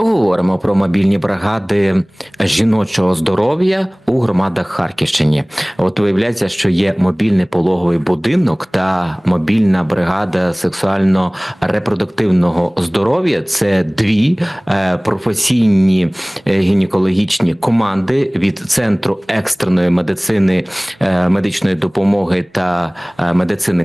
Говоримо про мобільні бригади жіночого здоров'я у громадах Харківщини. От виявляється, що є мобільний пологовий будинок та мобільна бригада сексуально-репродуктивного здоров'я. Це дві е, професійні е, гінекологічні команди від центру екстреної медицини, е, медичної допомоги та медицини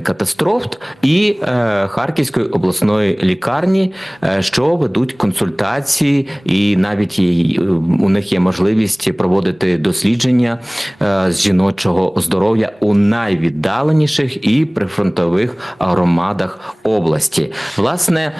катастроф і Харківської обласної лікарні, що ведуть консультації, і навіть у них є можливість проводити дослідження е, з жіночого здоров'я у найвіддаленіших і прифронтових громадах області. Власне, е,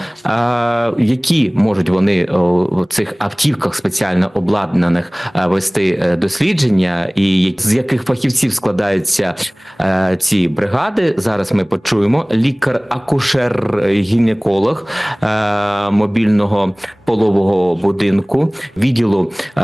які можуть вони в цих автівках спеціально обладнаних е, вести е, дослідження, і з яких фахівців складаються е, ці бригади? Зараз ми почуємо. Лікар-акушер-гінеколог е, мобільного полового будинку відділу е,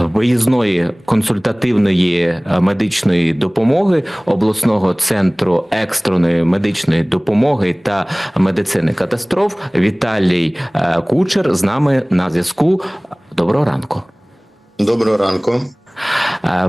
виїзної консультативної е, медичної допомоги обласного центру екстреної медичної допомоги та медицини катастроф Віталій е, Кучер з нами на зв'язку. Доброго ранку, Доброго ранку.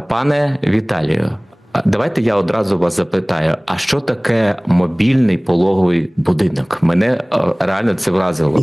Пане Віталію. Давайте я одразу вас запитаю: а що таке мобільний пологовий будинок? Мене реально це вразило.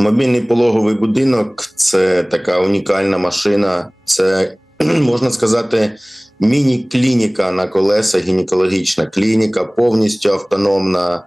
Мобільний пологовий будинок це така унікальна машина. Це можна сказати, міні-клініка на колеса, гінекологічна клініка, повністю автономна,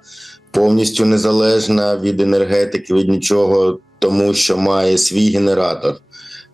повністю незалежна від енергетики, від нічого, тому що має свій генератор,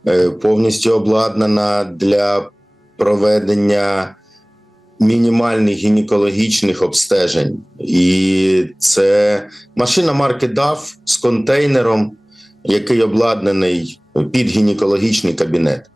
Е, повністю обладнана для проведення мінімальних гінекологічних обстежень. І це машина марки DAF з контейнером, який обладнаний під гінекологічний кабінет.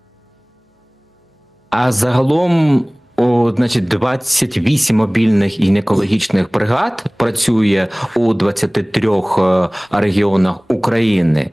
А загалом, о, значить, 28 мобільних гінекологічних бригад працює у 23 е, регіонах України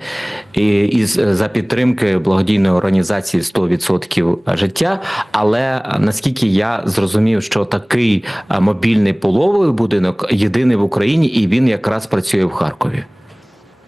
і із за підтримки благодійної організації 100% життя. Але е, наскільки я зрозумів, що такий е, мобільний половий будинок єдиний в Україні, і він якраз працює в Харкові.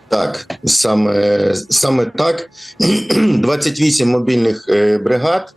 Так, саме, саме так. 28 мобільних бригад,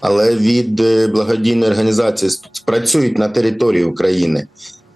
але від е, благодійної організації працюють на території України.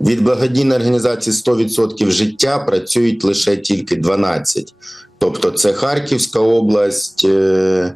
Від благодійної організації 100% життя працюють лише тільки 12. Тобто це Харківська область, е,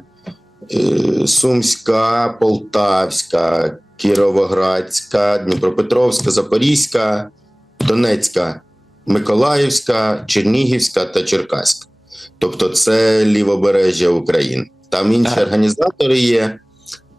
е, Сумська, Полтавська, Кіровоградська, Дніпропетровська, Запорізька, Донецька, Миколаївська, Чернігівська та Черкаська. Тобто це лівобережжя України. Там інші організатори є,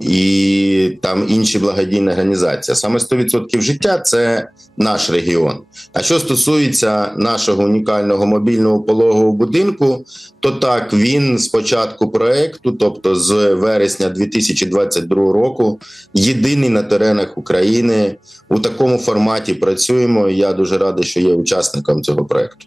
і там інші благодійні організації. Саме 100% життя це наш регіон. А що стосується нашого унікального мобільного пологового будинку, то так він з початку проекту, тобто з вересня 2022 року, єдиний на теренах України у такому форматі працюємо. Я дуже радий, що є учасником цього проекту.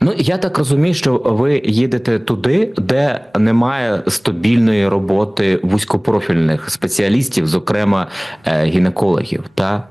Ну я так розумію, що ви їдете туди, де немає стабільної роботи вузькопрофільних спеціалістів, зокрема е, гінекологів. Та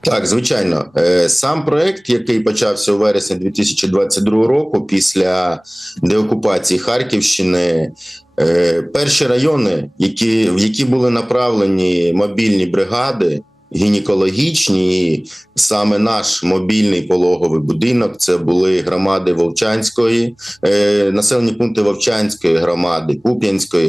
Так, звичайно, Е, сам проект, який почався у вересні 2022 року, після деокупації Харківщини, е, перші райони, які, в які були направлені мобільні бригади. Гінекологічні, саме наш мобільний пологовий будинок. Це були громади Вовчанської, е, населені пункти Вовчанської громади, Куп'янської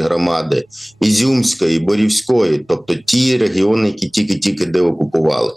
громади, Ізюмської, Борівської, тобто ті регіони, які тільки-тільки деокупували.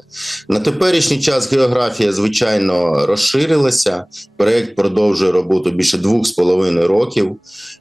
На теперішній час географія звичайно розширилася. Проект продовжує роботу більше двох з половиною років,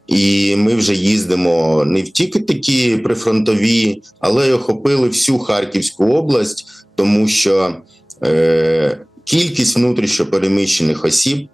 і ми вже їздимо не в тільки такі прифронтові, але й охопили всю Харківську область, тому що кількість внутрішньопереміщених осіб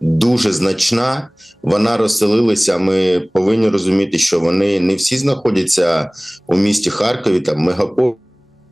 дуже значна. Вона розселилася. Ми повинні розуміти, що вони не всі знаходяться у місті Харкові, там мегаполі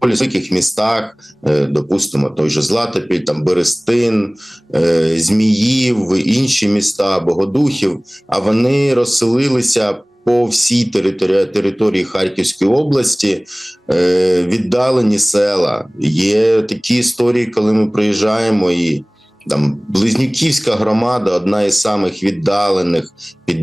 великих містах, е, допустимо, той же Златопіль, там Берестин, е, Зміїв, інші міста, Богодухів. А вони розселилися по всій території, території Харківської області, е, віддалені села. Є такі історії, коли ми приїжджаємо і. Там Близнюківська громада, одна із самих віддалених під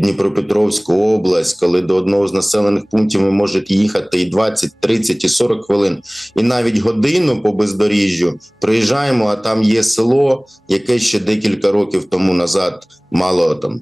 Дніпропетровську область, коли до одного з населених пунктів ви можете їхати і 20, 30, і 40 хвилин, і навіть годину по бездоріжжю приїжджаємо, а там є село, яке ще декілька років тому назад мало там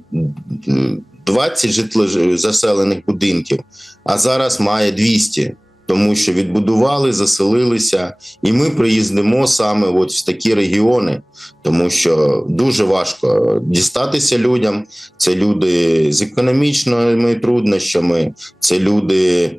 20 житло заселених будинків, а зараз має 200. Тому що відбудували, заселилися, і ми приїздимо саме от в такі регіони, тому що дуже важко дістатися людям. Це люди з економічними труднощами, це люди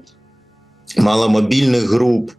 маломобільних груп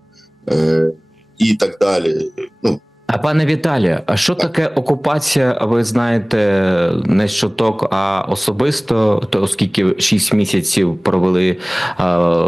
е, і так далі. Ну, А пане Віталію, а що таке окупація? Ви знаєте не щоток, а особисто, то оскільки 6 місяців провели е,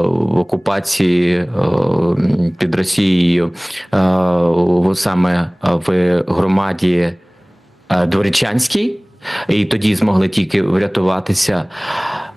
в окупації е, під Росією, е, в- саме в громаді е, Дворічанській, і тоді змогли тільки врятуватися.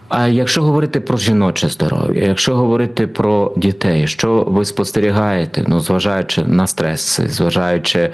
А якщо говорити про жіноче здоров'я, якщо говорити про дітей, що ви спостерігаєте, ну зважаючи на стрес, зважаючи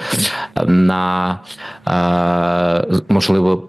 на е, можливо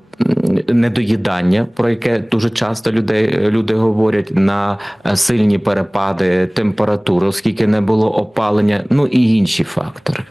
недоїдання, про яке дуже часто людей люди говорять, на е, сильні перепади температури, оскільки не було опалення, ну і інші фактори.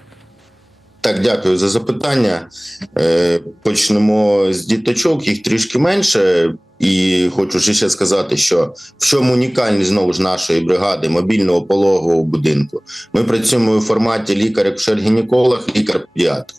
Так, дякую за запитання. Е, Почнемо з діточок, їх трішки менше. І хочу ще сказати, що в чому унікальність знову ж нашої бригади мобільного пологового будинку. Ми працюємо у форматі лікар-акушер-гінеколог, лікар-педіатр.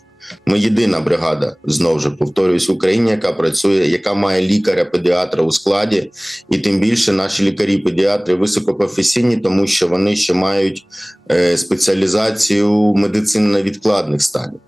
Ми єдина бригада, знову ж повторюсь, в Україні, яка працює, яка має лікаря-педіатра у складі, і тим більше наші лікарі-педіатри високопрофесійні, тому що вони ще мають е, спеціалізацію медицини невідкладних станів,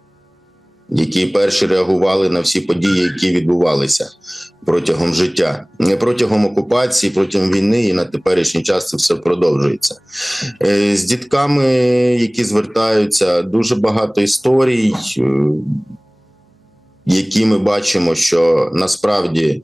які перші реагували на всі події, які відбувалися протягом життя, не протягом окупації, протягом війни, і на теперішній час це все продовжується. Е, З дітками, які звертаються, дуже багато історій. е, Які ми бачимо, що насправді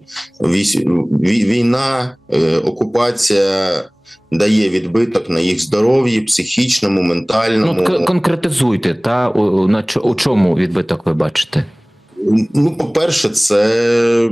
війна, е, окупація дає відбиток на їх здоров'ї, психічному, Ну, ментальному. кон- конкретизуйте, та на у чому відбиток ви бачите? Ну, по-перше, це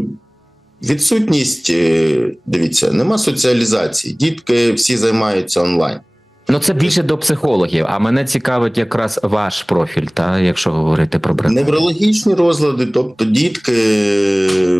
відсутність. е, Дивіться, нема соціалізації. Дітки всі займаються онлайн. Ну, це більше до психологів, а мене цікавить якраз ваш профіль, та якщо говорити про бригаду. Неврологічні розлади, тобто дітки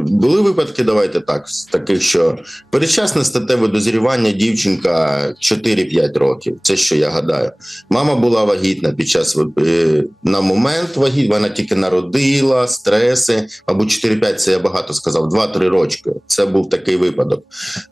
були випадки, давайте так, таких, що передчасне статеве дозрівання дівчинка 4-5 років. Це що я гадаю. Мама була вагітна під час е, на момент вагіт, вона тільки народила, стреси, або 4-5, це я багато сказав, 2-3 рочки. Це був такий випадок.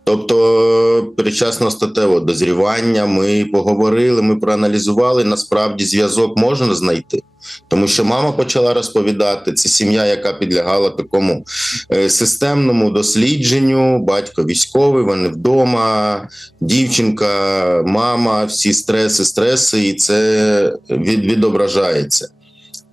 Тобто, передчасного статевого дозрівання ми поговорили, ми проаналізували. Насправді зв'язок можна знайти. Тому що мама почала розповідати, це сім'я, яка підлягала такому е, системному дослідженню. Батько військовий, вони вдома, дівчинка, мама, всі стреси, стреси, і це від, відображається.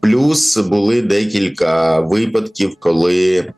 Плюс були декілька випадків, коли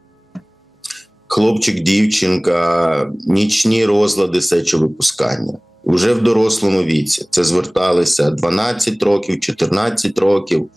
хлопчик, дівчинка, нічні розлади сечовипускання. Уже в дорослому віці це зверталися 12 років, 14 років,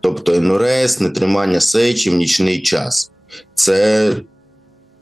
тобто НРС, нетримання сечі в нічний час. Це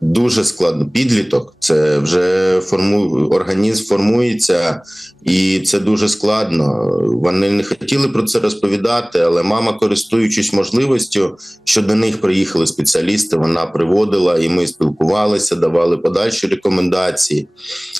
дуже складно. Підліток це вже форму... організм формується, і це дуже складно. Вони не хотіли про це розповідати, але мама, користуючись можливістю, що до них приїхали спеціалісти, вона приводила, і ми спілкувалися, давали подальші рекомендації.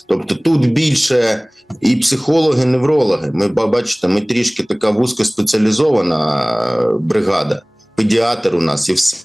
Тобто тут більше і психологи, і неврологи. Ми ба- бачите, ми трішки така вузькоспеціалізована бригада, педіатр у нас і все.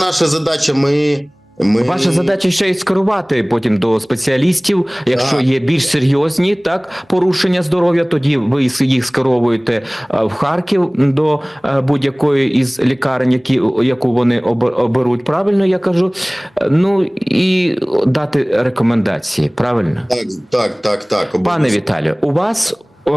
Наша задача. Ми, ми Ваша задача ще й скерувати потім до спеціалістів. Якщо Так. є більш серйозні так порушення здоров'я, тоді ви їх скеровуєте е, в Харків до е, будь-якої із лікарень, які яку вони обе- оберуть. Правильно я кажу. Е, Ну і дати рекомендації. Правильно, так, так, так, так. пане. Віталію, у вас е,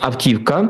автівка.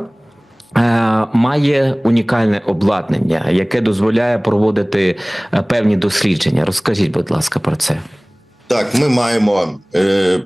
Е, Має унікальне обладнання, яке дозволяє проводити е, певні дослідження. Розкажіть, будь ласка, про це. Так, ми маємо е,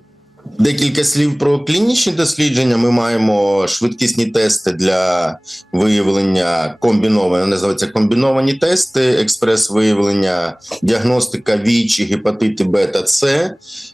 декілька слів про клінічні дослідження. Ми маємо швидкісні тести для виявлення комбіновані, називаються комбіновані тести, експрес-виявлення, діагностика ВІЧ, гепатити бета С.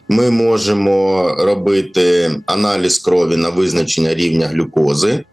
Ми можемо робити аналіз крові на визначення рівня глюкози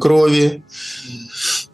крові.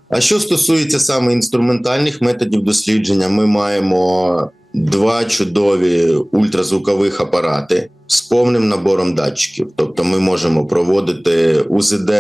А що стосується саме інструментальних методів дослідження, ми маємо два чудові ультразвукових апарати з повним набором датчиків. Тобто, ми можемо проводити УЗД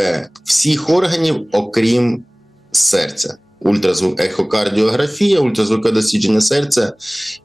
всіх органів, окрім серця. Ультразвук ехокардіографія, ультразвукове дослідження серця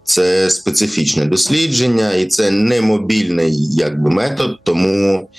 це специфічне дослідження, і це не мобільний якби метод, тому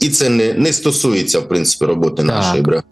і це не, не стосується в принципі роботи Так. нашої бригади.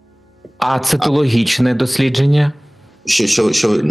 А цитологічне дослідження? Що, що, що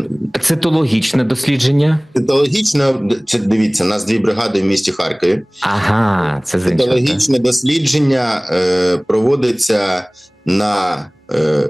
Цитологічне дослідження? Цитологічне, це дивіться, у нас дві бригади в місті Харкові. Ага, це Цитологічне дослідження е, проводиться на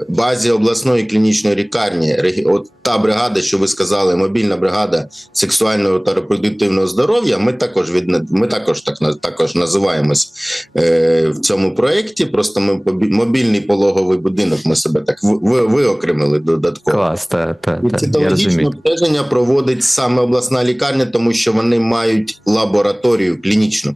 базі обласної клінічної лікарні. От та бригада, що ви сказали, мобільна бригада сексуального та репродуктивного здоров'я. Ми також від ми також так також називаємось е, в цьому проєкті. Просто ми мобільний пологовий будинок. Ми себе так ви, ви, виокремили додатково. Клас, та, та, та, Цитологічне обстеження проводить саме обласна лікарня, тому що вони мають лабораторію клінічну.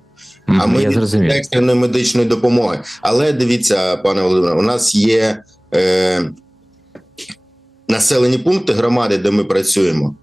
А ми екстреної медичної допомоги. Але дивіться, пане Володимире, у нас є е, населені пункти громади, де ми працюємо,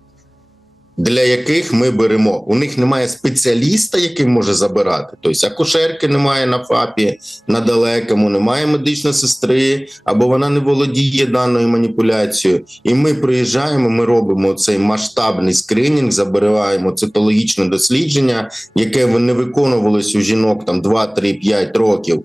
для яких ми беремо. У них немає спеціаліста, який може забирати. Тобто акушерки немає на ФАПі, на далекому, немає медичної сестри, або вона не володіє даною маніпуляцією. І ми приїжджаємо, ми робимо цей масштабний скринінг, забираємо цитологічне дослідження, яке не виконувалось у жінок там 2, 3, 5 років.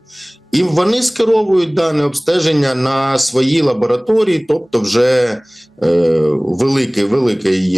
І вони скеровують дане обстеження на свої лабораторії, тобто вже е, великий, великий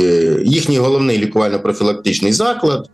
їхній головний лікувально-профілактичний заклад,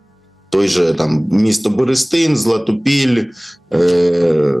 той же там місто Берестин, Златопіль, е,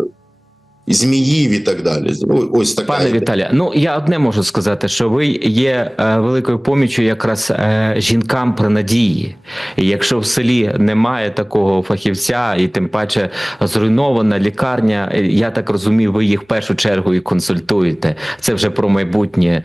Зміїв і так далі. Ось така Пане. Віталія, ну я одне можу сказати, що ви є е, великою поміччю якраз е, жінкам при надії. І якщо в селі немає такого фахівця, і тим паче зруйнована лікарня, е, я так розумію, ви їх в першу чергу і консультуєте. Це вже про майбутнє,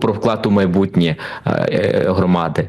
про вклад у майбутнє громади.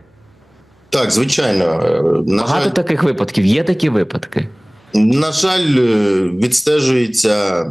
Так, звичайно. На Багато жаль, таких випадків. Є такі випадки. На жаль, відстежується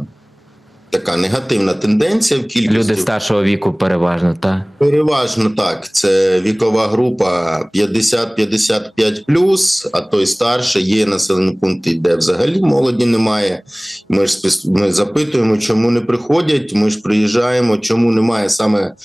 така негативна тенденція в кількості. Люди старшого віку переважно, та Переважно так. Це вікова група 50-55+, а то й старше. Є населені пункти, де взагалі молоді немає. Ми ж ми запитуємо, чому не приходять. Ми ж приїжджаємо, чому немає саме.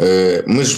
Е, ми ж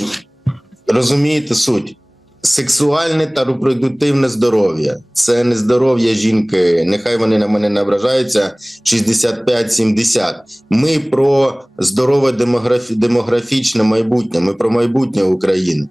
розумієте суть. Сексуальне та репродуктивне здоров'я це не здоров'я жінки. Нехай вони на мене не ображаються 65-70. Ми про здорове демографі... демографічне майбутнє. Ми про майбутнє України.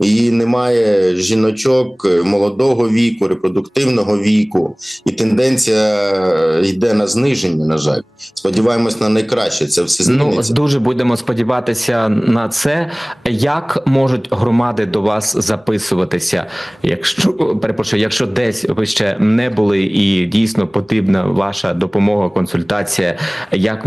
І немає жіночок молодого віку, репродуктивного віку, і тенденція е, йде на зниження. На жаль, сподіваємось на найкраще. Це все Ну дуже будемо сподіватися на це. Як можуть громади до вас записуватися? Якщо перепрошую, якщо десь ви ще не були і дійсно потрібна ваша допомога, консультація, як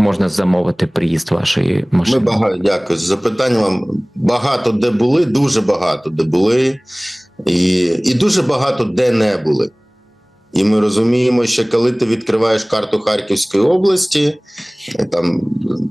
можна замовити приїзд вашої Ми багато дякую за запитання. Вам багато де були, дуже багато де були, і, і дуже багато де не були. І ми розуміємо, що коли ти відкриваєш карту Харківської області, там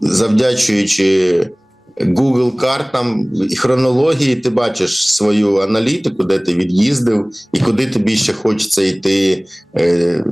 завдячуючи Google картам і хронології, ти бачиш свою аналітику, де ти від'їздив, і куди тобі ще хочеться йти, е,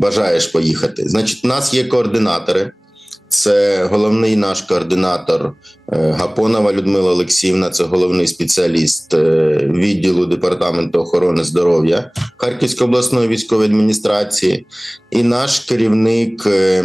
бажаєш поїхати. Значить, у нас є координатори. Це головний наш координатор е, Гапонова Людмила Олексіївна, це головний спеціаліст е, відділу департаменту охорони здоров'я Харківської обласної військової адміністрації, і наш керівник е,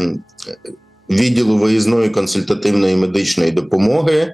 відділу виїзної консультативної медичної допомоги.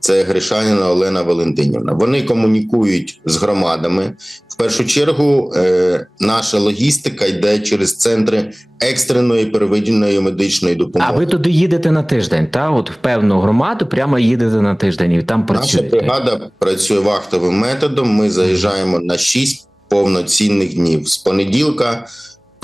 Це Гришаніна Олена Валентинівна. Вони комунікують з громадами. В першу чергу, е, наша логістика йде через центри екстреної первинної медичної допомоги. А ви туди їдете на тиждень, та от в певну громаду прямо їдете на тиждень і там Наша бригада працює вахтовим методом. Ми заїжджаємо на 6 повноцінних днів. З понеділка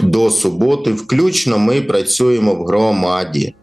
до суботи, включно, ми працюємо в громаді.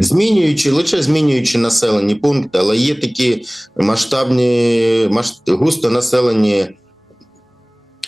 Змінюючи, лише змінюючи населені пункти, але є такі масштабні, густо населені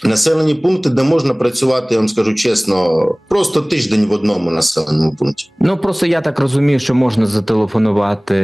населені пункти, де можна працювати, я вам скажу чесно, просто тиждень в одному населеному пункті. Ну просто я так розумію, що можна зателефонувати,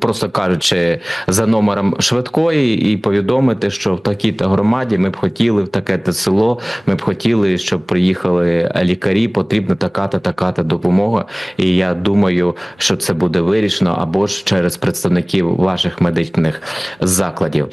просто кажучи, за номером швидкої і повідомити, що в такій-то громаді ми б хотіли в таке-то село, ми б хотіли, щоб приїхали лікарі, потрібна така-та така-та допомога. І я думаю, що це буде вирішено або ж через представників ваших медичних закладів.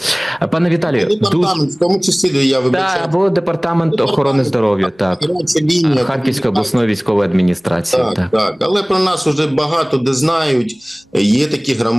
Пане Віталію, дуже в тому числі я вибачаю. або департамент охорони здоров'я, так. лінія. Харківської обласної військової адміністрації. Так, Так. так, але про нас вже багато де знають. Є такі громади,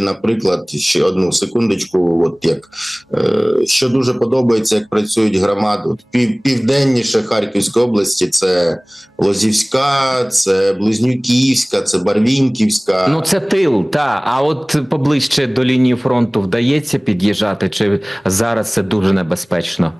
наприклад, ще одну секундочку, от як е, що дуже подобається, як працюють громади. От пів, південніше Харківської області це Лозівська, це Близнюківська, це Барвінківська. Ну це тил, та а от поближче до лінії фронту вдається під'їжджати, чи зараз це дуже небезпечно?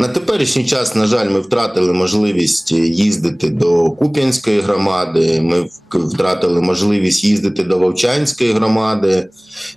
На теперішній час, на жаль, ми втратили можливість їздити до Куп'янської громади. Ми втратили можливість їздити до Вовчанської громади.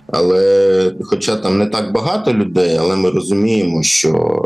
Але, хоча там не так багато людей, але ми розуміємо, що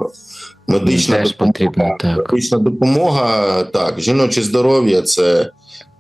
медична Теж допомога, потрібно, так. медична допомога, так, жіноче здоров'я це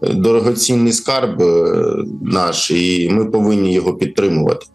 дорогоцінний скарб е, наш, і ми повинні його підтримувати.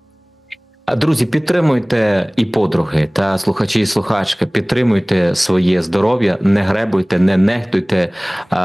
Друзі, підтримуйте і подруги та слухачі і слухачки, підтримуйте своє здоров'я, не гребуйте, не нехтуйте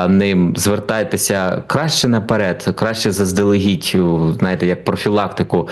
ним. Звертайтеся краще наперед, краще заздалегідь, знаєте, як профілактику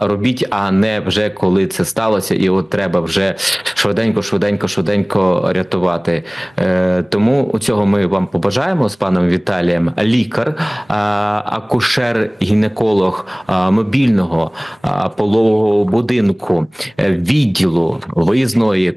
робіть, а не вже коли це сталося, і от треба вже швиденько, швиденько, швиденько рятувати. Е, тому у цього ми вам побажаємо з паном Віталієм. Лікар, акушер, гінеколог мобільного а, будинку, е, відділу виїзної.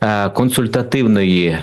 е, Консультативної е,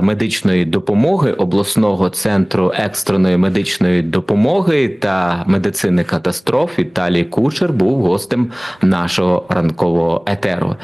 медичної допомоги обласного центру екстреної медичної допомоги та медицини катастроф Віталій Кучер був гостем нашого ранкового етеру.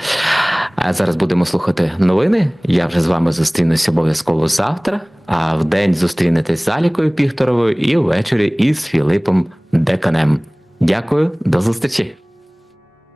А зараз будемо слухати новини. Я вже з вами зустрінуся обов'язково завтра. А в день зустрінетесь з Алікою Піхторовою і ввечері із Філипом Деканем. Дякую, до зустрічі.